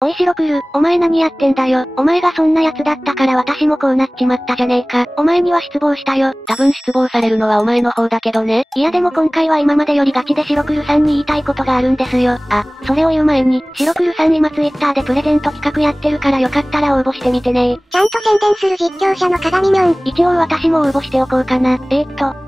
おい白黒、お前何やってんだよ。お前がそんな奴だったから私もこうなっちまったじゃねえか。お前には失望したよ。多分失望されるのはお前の方だけどね。いやでも今回は今までよりガチで白黒さんに言いたいことがあるんですよ。あ、それを言う前に、白黒さん今ツイッターでプレゼント企画やってるからよかったら応募してみてねちゃんと宣伝する実況者の鏡みょん。一応私も応募しておこうかな。えー、っと、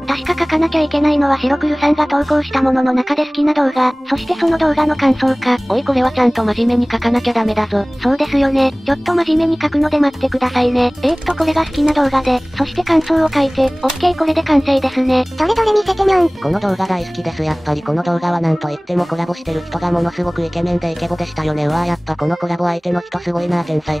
確か書かなきゃいけないのは白黒さんが投稿したものの中で好きな動画、そしてその動画の感想か。おいこれはちゃんと真面目に書かなきゃダメだぞ。そうですよね。ちょっと真面目に書くので待ってくださいね。えー、っとこれが好きな動画で、そして感想を書いて、オッケーこれで完成ですね。どれどれ見せてみょん。この動画大好きですやっぱりこの動画はなんと言ってもコラボしてる人がものすごくイケメンでイケボでしたよねうわやっぱこのコラボ相手の人すごいな天才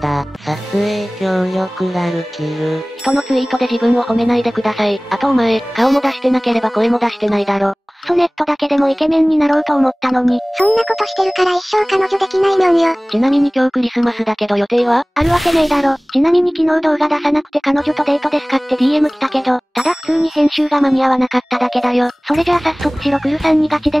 だ。撮影協力ラルキル。人のツイートで自分を褒めないでください。あとお前、顔も出してなければ声も出してないだろ。クソネットだけでもイケメンになろうと思ったのに。そんなことしてるから一生彼女できないみょんよ。ちなみに今日クリスマスだけど予定は？あるわけねえだろ。ちなみに昨日動画出さなくて彼女とデートですかって DM 来たけど、ただ普通に編集が間に合わなかっただけだよ。それじゃあ早速白黒さんにガチで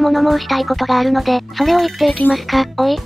物申したいことがあるので、それを言っていきますか。おい。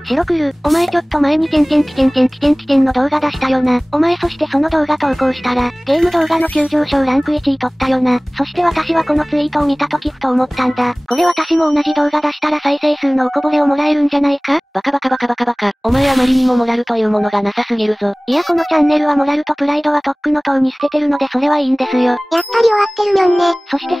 白黒、お前ちょっと前にケンケンキケンケンキケンキケンの動画出したよな。お前そしてその動画投稿したら、ゲーム動画の急上昇ランク1位取ったよな。そして私はこのツイートを見た時ふと思ったんだ。これ私も同じ動画出したら再生数のおこぼれをもらえるんじゃないか？バカバカバカバカバカ。お前あまりにもモラルというものがなさすぎるぞ。いやこのチャンネルはモラルとプライドはとっくの塔に捨ててるのでそれはいいんですよ。やっぱり終わってるみょんね。そして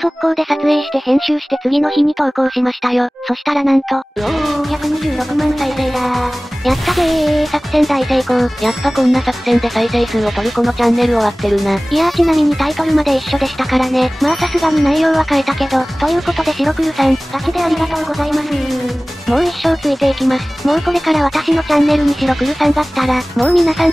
速攻で撮影して編集して次の日に投稿しましたよ。そしたらなんと、うおー、126万再生だー。やったぜー、作戦大成功。やっぱこんな作戦で再生数を取るこのチャンネル終わってるな。いやーちなみにタイトルまで一緒でしたからね。まあさすがに内容は変えたけど、ということでしろくるさん、ガチでありがとうございますもう一生ついていきます。もうこれから私のチャンネルにしろくるさんが来たら、もう皆さん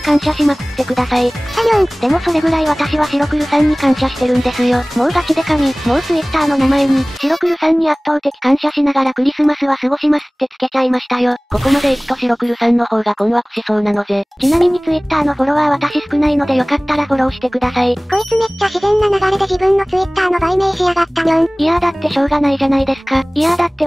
感謝しまくってください。サニョン。でもそれぐらい私はしろくるさんに感謝してるんですよ。もうガチで神、もうツイッターの名前に、しろくるさんに圧倒的感謝しながらクリスマスは過ごしますってつけちゃいましたよ。ここまで行くとしろくるさんの方が困惑しそうなのぜ。ちなみにツイッターのフォロワー私少ないのでよかったらフォローしてください。こいつめっちゃ自然な流れで自分のツイッターの売名しやがったにょん。いやーだってしょうがないじゃないですか。いやーだって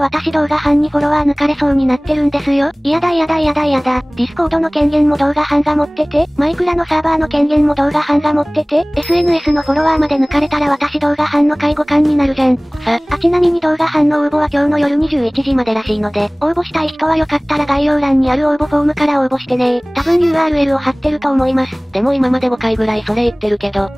私動画班にフォロワー抜かれそうになってるんですよ。いやだいやだいやだいやだ。 Discord の権限も動画班が持ってて、マイクラのサーバーの権限も動画班が持ってて、SNS のフォロワーまで抜かれたら私動画班の介護官になるじゃん。さ、あちなみに動画班の応募は今日の夜21時までらしいので、応募したい人はよかったら概要欄にある応募フォームから応募してね多分 URL を貼ってると思います。でも今まで5回ぐらいそれ言ってるけど、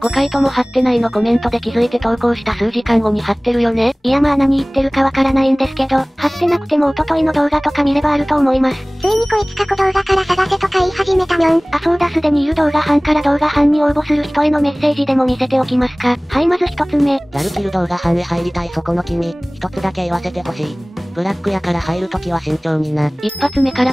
5回とも貼ってないのコメントで気づいて投稿した数時間後に貼ってるよねいやまあ何言ってるかわからないんですけど、貼ってなくても一昨日の動画とか見ればあると思います。ついにこいつ過去動画から探せとか言い始めたにょん。あそうだすでにいる動画班から動画班に応募する人へのメッセージでも見せておきますか。はいまず一つ目。ラルキル動画班へ入りたいそこの君、一つだけ言わせてほしい。ブラックやから入るときは慎重にな。一発目から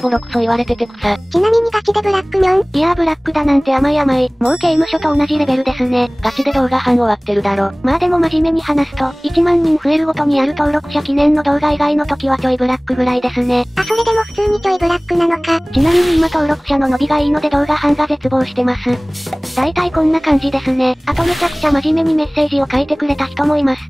ボロクソ言われてて草。ちなみにガチでブラックにょん。いやーブラックだなんて甘い甘い。もう刑務所と同じレベルですね。ガチで動画班終わってるだろ。まあでも真面目に話すと、1万人増えるごとにある登録者記念の動画以外の時はちょいブラックぐらいですね。あ、それでも普通にちょいブラックなのか。ちなみに今登録者の伸びがいいので動画班が絶望してます。大体こんな感じですね。あとめちゃくちゃ真面目にメッセージを書いてくれた人もいます。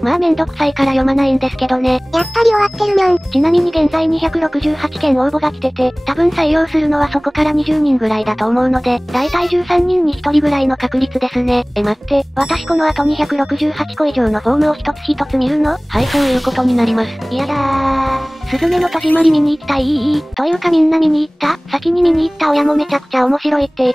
まあめんどくさいから読まないんですけどね。やっぱり終わってるにょん。ちなみに現在268件応募が来てて、多分採用するのはそこから20人ぐらいだと思うので、だいたい13人に1人ぐらいの確率ですね。え待って、私この後268個以上のフォームを一つ一つ見るの？はいそういうことになります。嫌だー。スズメの戸締まり見に行きたいい？いというかみんな見に行った？先に見に行った親もめちゃくちゃ面白いって言っ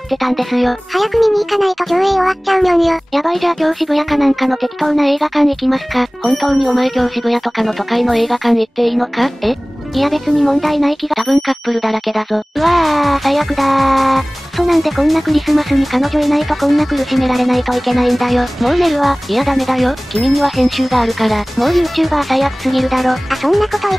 てたんですよ。早く見に行かないと上映終わっちゃうにょんよ。やばいじゃあ今日渋谷かなんかの適当な映画館行きますか？本当にお前今日渋谷とかの都会の映画館行っていいのか？え？いや別に問題ない気が。多分カップルだらけだぞ。うわー、最悪だー。クソなんでこんなクリスマスに彼女いないとこんな苦しめられないといけないんだよ。もう寝るわ。いやダメだよ。君には編集があるから。もう YouTuber 最悪すぎるだろ。あ、そんなこと言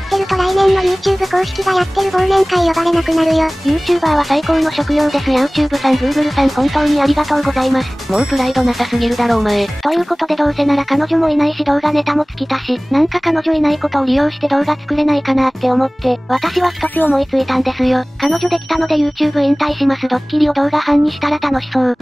ってると来年の YouTube 公式がやってる忘年会呼ばれなくなるよ。YouTuber は最高の職業です YouTube さん Google さん本当にありがとうございます。もうプライドなさすぎるだろお前。ということでどうせなら彼女もいないし動画ネタも尽きたし、なんか彼女いないことを利用して動画作れないかなって思って、私は一つ思いついたんですよ。彼女できたので YouTube 引退しますドッキリを動画版にしたら楽しそう。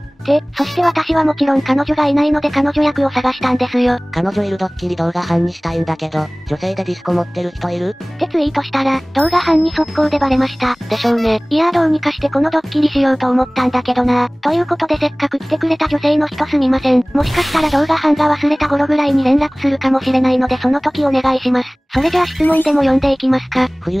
って、そして私はもちろん彼女がいないので彼女役を探したんですよ。彼女いるドッキリ動画班にしたいんだけど、女性でディスコ持ってる人いる？ってツイートしたら、動画班に速攻でバレました。でしょうね。いやどうにかしてこのドッキリしようと思ったんだけどなということでせっかく来てくれた女性の人すみません。もしかしたら動画班が忘れた頃ぐらいに連絡するかもしれないのでその時お願いします。それじゃあ質問でも読んでいきますか。冬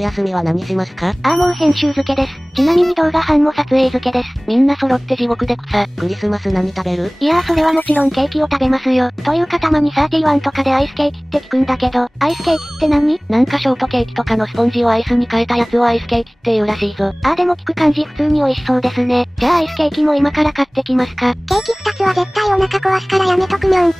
休みは何しますか？あーもう編集付けです。ちなみに動画班も撮影付けです。みんな揃って地獄で草。クリスマス何食べる？いやーそれはもちろんケーキを食べますよ。というかたまに31とかでアイスケーキって聞くんだけど、アイスケーキって何？なんかショートケーキとかのスポンジをアイスに変えたやつをアイスケーキって言うらしいぞ。あーでも聞く感じ普通に美味しそうですね。じゃあアイスケーキも今から買ってきますか。ケーキ2つは絶対お腹壊すからやめとくにょん。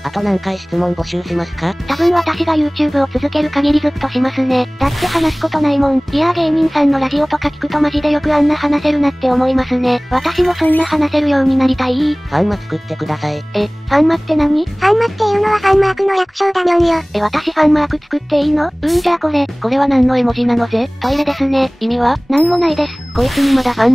あと何回質問募集しますか？多分私が YouTube を続ける限りずっとしますね。だって話すことないもん。いやー芸人さんのラジオとか聞くとマジでよくあんな話せるなって思いますね。私もそんな話せるようになりたいファンマ作ってください。え、ファンマって何？ファンマっていうのはファンマークの略称だにょんよ。え、私ファンマーク作っていいの？うんじゃあこれ。これは何の絵文字なのぜ？トイレですね。意味は？なんもないです。こいつにまだファン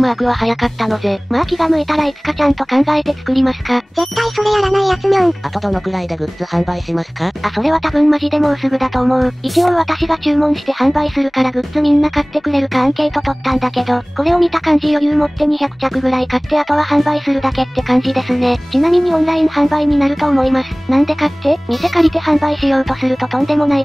マークは早かったのぜ。まあ気が向いたらいつかちゃんと考えて作りますか。絶対それやらないやつにょん。あとどのくらいでグッズ販売しますか？あ、それは多分マジでもうすぐだと思う。一応私が注文して販売するからグッズみんな買ってくれるかアンケート取ったんだけど、これを見た感じ余裕持って200着ぐらい買ってあとは販売するだけって感じですね。ちなみにオンライン販売になると思います。なんでかって、店借りて販売しようとするととんでもない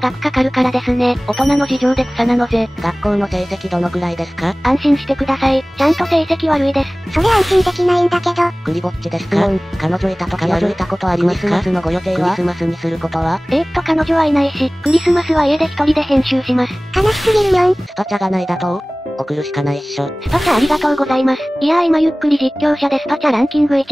額かかるからですね。大人の事情で草なのぜ。学校の成績どのくらいですか？安心してください。ちゃんと成績悪いです。それ安心できないんだけど。クリぼっちですか？彼女いたと彼女いたことありますか？クリスマスのご予定は？クリスマスにすることは？えー、っと彼女はいないし、クリスマスは家で一人で編集します。悲しすぎるにょん。スパチャがないだと？送るしかないっしょ。スパチャありがとうございます。いやー今ゆっくり実況者でスパチャランキング1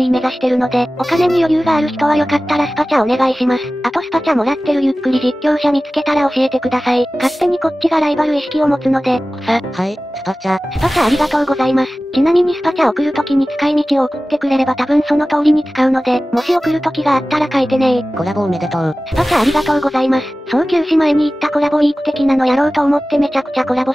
位目指してるので、お金に余裕がある人はよかったらスパチャお願いします。あとスパチャもらってるゆっくり実況者見つけたら教えてください。勝手にこっちがライバル意識を持つので、草。はい、スパチャ。スパチャありがとうございます。ます。ちなみにスパチャ送るときに使い道を送ってくれれば多分その通りに使うので、もし送るときがあったら書いてねコラボおめでとう。スパチャありがとうございます。そう休止前に言ったコラボウィーク的なのやろうと思ってめちゃくちゃコラボ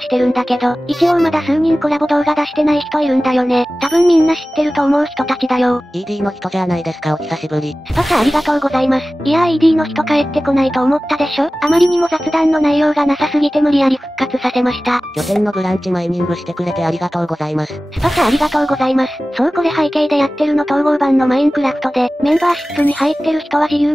してるんだけど、一応まだ数人コラボ動画出してない人いるんだよね。多分みんな知ってると思う人たちだよ。ED の人じゃないですかお久しぶり。スパチャありがとうございます。いやー ED の人帰ってこないと思ったでしょあまりにも雑談の内容がなさすぎて無理やり復活させました。拠点のブランチマイニングしてくれてありがとうございます。スパチャありがとうございます。そうこれ背景でやってるの統合版のマインクラフトで、メンバーシップに入ってる人は自由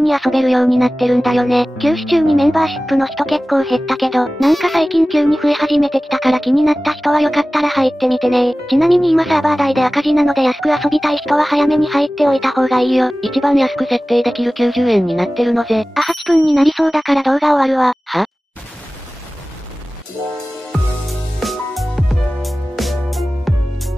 に遊べるようになってるんだよね。休止中にメンバーシップの人結構減ったけど、なんか最近急に増え始めてきたから気になった人はよかったら入ってみてねちなみに今サーバー代で赤字なので安く遊びたい人は早めに入っておいた方がいいよ。一番安く設定できる90円になってるのぜ。あ、8分になりそうだから動画終わるわ。は？